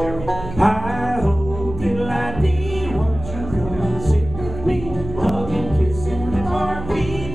I hope you like won't you come and sit with me? Hug and kiss in the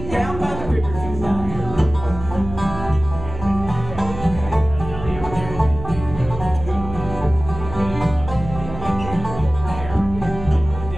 down by the river tonight.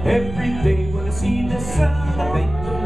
Every day when I see the sun, I the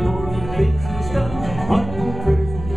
done.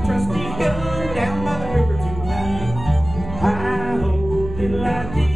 Trusty gun, down by the river tonight. I hope you like.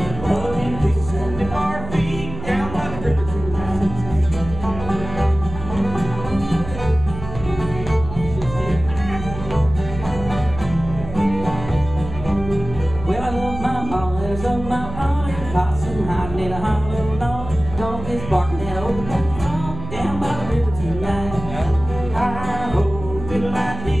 me.